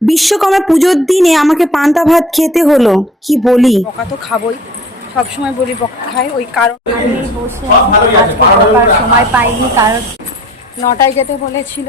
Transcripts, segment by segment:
বিশ্বকর্মা পুজোর দিনে আমাকে পান্তা ভাত খেতে হলো কি বলি? বকা তো খাবই। সবসময় বলি বকা খাই ওই কারণ আমি বসে সময় পাইনি কারণ নটায় যেতে বলেছিল।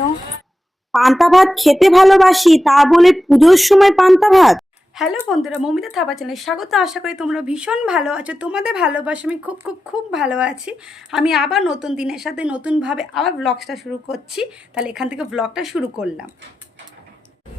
পান্তা ভাত খেতে ভালোবাসি তা বলে পুজোর সময় পান্তা ভাত? হ্যালো বন্ধুরা মমিতা থাপা চ্যানেলে স্বাগত। আশা করি তোমরা ভীষণ ভালো আছো। তোমাদের ভালোবাসা আমি খুব খুব খুব ভালো আছি। আমি আবার নতুন দিনের সাথে নতুনভাবে আবার ব্লগটা শুরু করছি। তাহলে এখান থেকে ব্লগটা শুরু করলাম।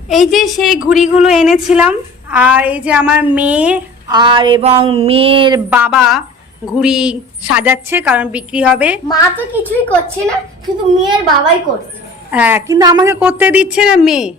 এই যে সেই ঘুড়িগুলো এনেছিলাম আর এই যে আমার মেয়ে আর এবং মেয়ের বাবা ঘুড়ি সাজাচ্ছে কারণ বিক্রি হবে। মা তো কিছুই করছে না শুধু মেয়ের বাবাই করছে। হ্যাঁ কিন্তু আমাকে করতে দিচ্ছে না মেয়ে।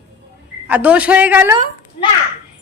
আর দোষ হয়ে গেল? না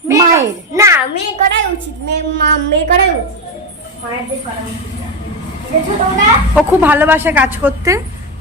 মেয়ে- মায়ের। না মেয়ে করাই উচিত মেয়ে মেয়ে করাই উচিত। করা ও খুব ভালোবাসে কাজ করতে।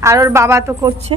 আর ওর বাবা তো করছে।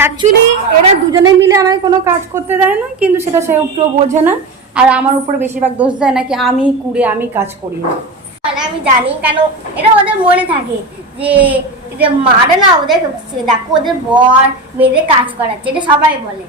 অ্যাকচুয়ালি এরা দুজনে মিলে আমায় কোনো কাজ করতে দেয় না কিন্তু সেটা সে একটু বোঝে না। আর আমার উপরে বেশিরভাগ দোষ দেয় নাকি আমি কুড়ে আমি কাজ করি না। তাহলে আমি জানি কেন এটা ওদের মনে থাকে যে যে মারা না ওদের দেখো ওদের বর মেয়েদের কাজ করাচ্ছে এটা সবাই বলে।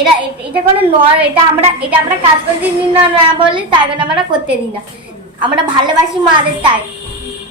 এটা এটা কোনো নয় এটা আমরা এটা আমরা কাজ করতে দিই না না বলে তাই জন্য আমরা করতে দিই না। আমরা ভালোবাসি মাদের তাই।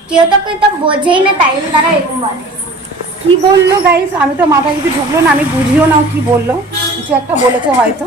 কেউ তো কেউ তো বোঝেই না তাই জন্য তারা এরকম বলে। কি বলল গাইস আমি তো মাথায় কিছু ঢুকলো না আমি বুঝিও না কি বলল। কিছু একটা বলেছে হয়তো।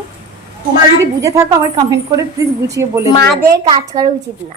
তোমরা যদি বুঝে থাকো আমায় কমেন্ট করে প্লিজ গুছিয়ে বলে। মাদের কাজ করা উচিত না।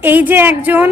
এই যে একজন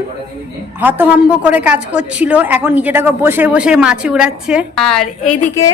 হতভম্ব করে কাজ করছিল এখন নিজেটাকে বসে বসে মাছি উড়াচ্ছে। আর এইদিকে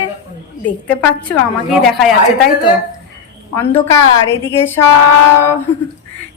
দেখতে পাচ্ছ আমাকেই দেখা যাচ্ছে তাই তো? অন্ধকার এদিকে সব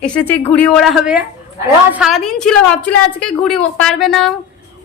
এসেছে ঘুড়ি ওড়াবে। ও সারাদিন ছিল, ভাবছিল আজকে ঘুরি পারবে না।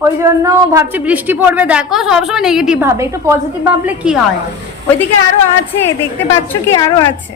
ওই জন্য ভাবছি বৃষ্টি পড়বে, দেখো, সবসময় নেগেটিভ ভাবে, একটু পজিটিভ ভাবলে কি হয়? ওইদিকে আরও আছে, দেখতে পাচ্ছ কি আরও আছে।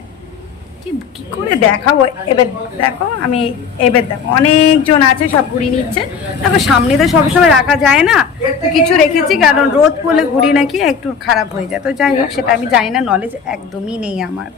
কি করে দেখাবো? এবার দেখো, আমি এবার দেখো, অনেকজন আছে, সব ঘুড়ি নিচ্ছে। দেখো, সামনে তো সবসময় রাখা যায় না। তো কিছু রেখেছি, কারণ রোদ পড়লে ঘুড়ি নাকি একটু খারাপ হয়ে যায়। তো যাই হোক, সেটা আমি জানি না নলেজ একদমই নেই আমার।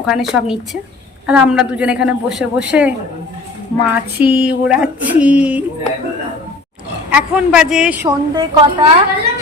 ওখানে সব নিচ্ছে। আর আমরা দুজন এখানে বসে বসে মাছি উড়াচ্ছি। এখন বাজে সন্ধে কটা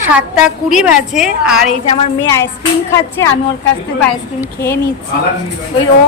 সাতটা কুড়ি বাজে আর এই যে আমার মেয়ে আইসক্রিম খাচ্ছে আমি ওর কাছ থেকে আইসক্রিম খেয়ে নিচ্ছি। ওই ও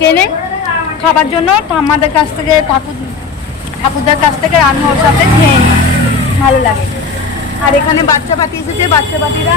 টেনে খাবার জন্য ঠাম্মাদের কাছ থেকে ঠাকুর ঠাকুরদার কাছ থেকে আমি ওর সাথে খেয়ে নিই। ভালো লাগে। আর এখানে বাচ্চা পাতি এসেছে বাচ্চা পাতিরা।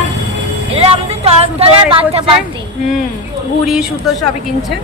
হুম ঘুড়ি সুতো সবই কিনছে।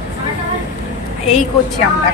এই করছি আমরা।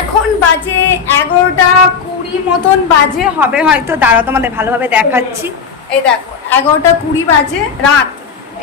এখন। বাজে এগারোটা কুড়ি মতন বাজে, হবে হয়তো দাঁড়া তোমাদের ভালোভাবে দেখাচ্ছি। এই দেখো, এগারোটা কুড়ি বাজে রাত।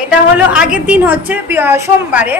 এটা হলো আগের দিন হচ্ছে সোমবারে,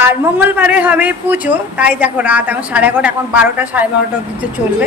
আর মঙ্গলবারে হবে পুজো। তাই দেখো, রাত এখন সাড়ে এগারোটা, এখন বারোটা, সাড়ে বারোটা অবধি চলবে।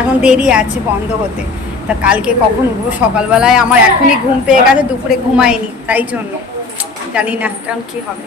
এখন দেরি আছে বন্ধ হতে। তা কালকে কখন উঠবো? সকালবেলায় আমার এখনই ঘুম পেয়ে গেছে, দুপুরে ঘুমাইনি, তাই জন্য। জানি না, কারণ কী হবে।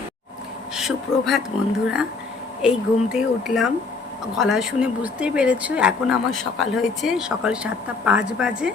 সুপ্রভাত বন্ধুরা এই ঘুম থেকে উঠলাম। গলা শুনে বুঝতেই পেরেছ, এখন আমার সকাল হয়েছে, সকাল সাতটা পাঁচ বাজে।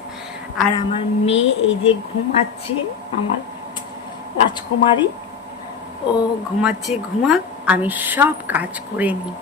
আর আমার মেয়ে এই যে ঘুমাচ্ছে, আমার রাজকুমারী। ও ঘুমাচ্ছে, ঘুমাক, আমি সব কাজ করে নিই।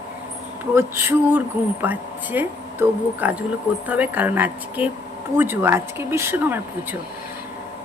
প্রচুর ঘুম পাচ্ছে, তবুও কাজগুলো করতে হবে, কারণ আজকে পুজো, আজকে বিশ্বকর্মার পুজো।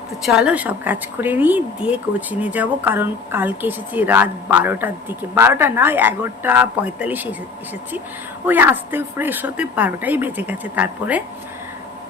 তো চলো সব কাজ করে নিই, দিয়ে কোচিংয়ে যাব। কারণ কালকে এসেছি রাত বারোটার দিকে। বারোটা না ওই এগারোটা পঁয়তাল্লিশ এসে- এসেছি। ওই আসতে ফ্রেশ হতে বারোটাই বেজে গেছে। তারপরে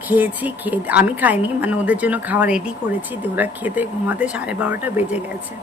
খেয়েছি, খেয়ে, আমি খাইনি মানে ওদের জন্য খাওয়া রেডি করেছি। দিয়ে ওরা খেতে ঘুমাতে সাড়ে বারোটা বেজে গেছে।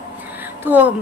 তো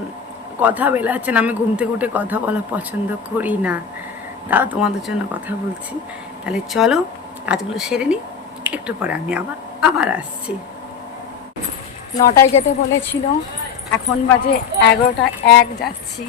কথা বেলাচ্ছে না। আমি ঘুম থেকে উঠে কথা বলা পছন্দ করি না। তাও তোমাদের জন্য কথা বলছি। তাহলে চলো, কাজগুলো সেরে নিই। একটু পরে আমি আবার আবার আসছি। নটায় যেতে বলেছিল। এখন বাজে এগারোটা এক যাচ্ছি।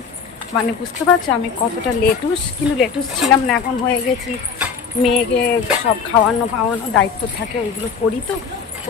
মানে বুঝতে পারছ আমি কতটা লেটুস? কিন্তু লেটুস ছিলাম না, এখন হয়ে গেছি। মেয়েকে সব খাওয়ানো, পাওয়ানো, দায়িত্ব থাকে, ওইগুলো করি তো।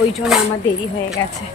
ওই জন্য আমার দেরি হয়ে গেছে।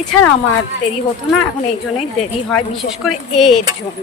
এছাড়া আমার দেরি হতো না, এখন এই জন্যই দেরি হয়, বিশেষ করে এর জন্য।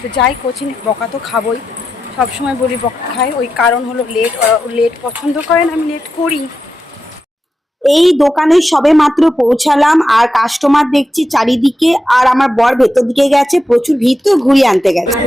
তো যাই কোচিং বকা তো খাবোই। সবসময় বলি বকা খাই, ওই কারণ হলো লেট লেট পছন্দ করেন, আমি লেট করি। এই দোকানে সবে মাত্র পৌঁছালাম, আর কাস্টমার দেখছি চারিদিকে, আর আমার বর ভেতর দিকে গেছে, প্রচুর ভিড় তো ঘুরিয়ে আনতে গেছে।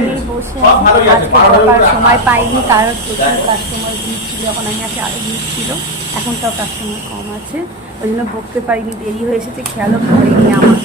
সময় পাইনি, কারণ প্রচুর কাস্টমার ভিড় ছিল যখন আমি আছি আরও ভিড় ছিল, এখন তাও কাস্টমার কম আছে, ওই জন্য বকতে পারিনি, দেরি হয়ে এসেছে, খেয়ালও করিনি আমার।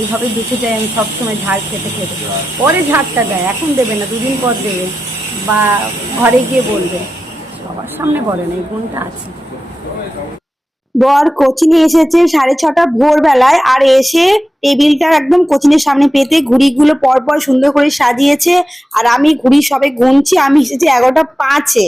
এইভাবে বেঁচে যাই আমি সবসময় ঝাড় খেতে খেতে। পরে ঝাড়টা দেয়, এখন দেবে না, দুদিন পর দেবে, বা ঘরে গিয়ে বলবে। সবার সামনে বলে না, এই গুণটা আছে। বর কোচিনে এসেছে সাড়ে ছটা ভোরবেলায় আর এসে টেবিলটা একদম কোচিনের সামনে পেতে ঘুড়িগুলো পর পর সুন্দর করে সাজিয়েছে আর আমি ঘুড়ি সবে গুনছি আমি এসেছি এগারোটা পাঁচে।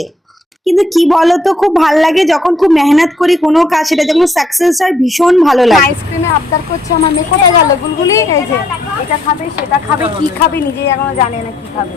কিন্তু কি বলতো খুব ভালো লাগে যখন খুব মেহনত করি কোনো কাজ সেটা যখন সাকসেস হয় ভীষণ ভালো লাগে। আইসক্রিমে আবদার করছে আমার মেয়ে কোথায় গেল? গুলগুলি এই যে এটা খাবে সেটা খাবে কি খাবে নিজেই এখনও জানে না কি খাবে।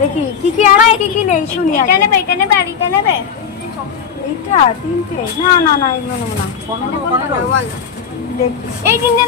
দেখি কি কি আছে কি কি নেই শুনি এটা নেবে এটা নেবে আর এটা নেবে? এইটা তিনটে? না না না এগুলো নেব না। এই তিনটে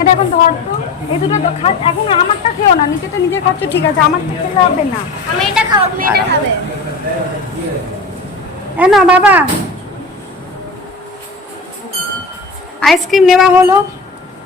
এটা এখন ধর তো। এই দুটো তো খা এখন আমারটা খেও না নিজে তো নিজে খাচ্ছ ঠিক আছে আমারটা খেলে হবে না। আমি এটা খাব তুমি এটা খাবে। এ না বাবা। আইসক্রিম নেওয়া হলো।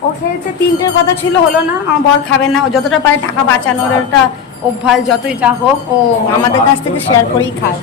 ও খেয়েছে তিনটের কথা ছিল হলো না। আমার বর খাবে না। ও যতটা পারে টাকা বাঁচানোর একটা অভ্যাস যতই যা হোক, ও আমাদের কাছ থেকে শেয়ার করেই খায়।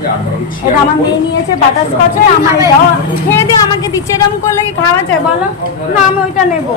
এটা আমার মেয়ে নিয়েছে বাটার স্কচ আমার এটাও খেয়ে দিয়ে আমাকে দিচ্ছে এরকম করলে কি খাওয়া যায় বলো? না, আমি ওইটা নেব।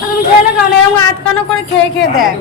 তুমি খেলে কেন এরকম আটকানো করে খেয়ে খেয়ে দেয়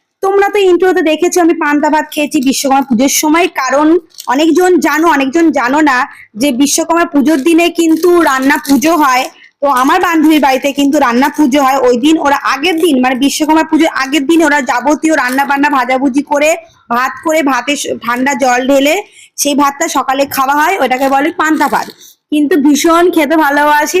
তোমরা তো ইন্ট্রোতে দেখেছ, আমি পান্তা ভাত খেয়েছি বিশ্বকর্মা পুজোর সময়, কারণ অনেকজন জানো অনেকজন জানো না যে বিশ্বকর্মা পুজোর দিনে কিন্তু রান্না পুজো হয়। তো আমার বান্ধবীর বাড়িতে কিন্তু রান্না পুজো হয়। ওই দিন ওরা আগের দিন মানে বিশ্বকর্মা পুজোর আগের দিন ওরা যাবতীয় রান্না বান্না ভাজাভুজি করে, ভাত করে, ভাতে ঠান্ডা জল ঢেলে সেই ভাতটা সকালে খাওয়া হয়, ওটাকে বলে পান্তা ভাত। কিন্তু ভীষণ খেতে ভালোবাসি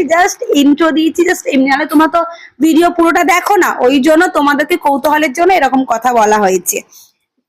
জাস্ট ইন্ট্রো দিয়েছি জাস্ট এমনি। নাহলে তোমরা তো ভিডিও পুরোটা দেখো না, ওই জন্য তোমাদেরকে কৌতূহলের জন্য এরকম কথা বলা হয়েছে।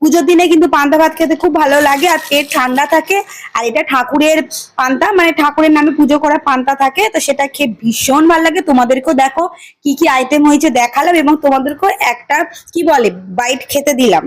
পুজোর দিনে কিন্তু পান্তা ভাত খেতে খুব ভালো লাগে, আর পেট ঠান্ডা থাকে। আর এটা ঠাকুরের পান্তা মানে ঠাকুরের নামে পুজো করা পান্তা থাকে, তো সেটা খেয়ে ভীষণ ভালো লাগে। তোমাদেরকেও দেখো কি কি আইটেম হয়েছে দেখালাম, এবং তোমাদেরকেও একটা, কি বলে বাইট খেতে দিলাম।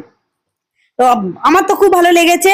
তো আমার তো খুব ভালো লেগেছে,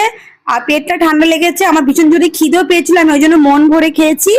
আর পেটটা ঠান্ডা লেগেছে, আমার ভীষণ জোরে খিদেও পেয়েছিল, আমি ওই জন্য মন ভরে খেয়েছি।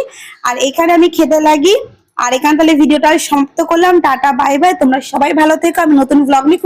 আর এখানে আমি খেতে লাগি, আর এখান তাহলে ভিডিওটা সমাপ্ত করলাম, টাটা বাই বাই তোমরা সবাই ভালো থেকো, আমি নতুন ব্লগ নিয়ে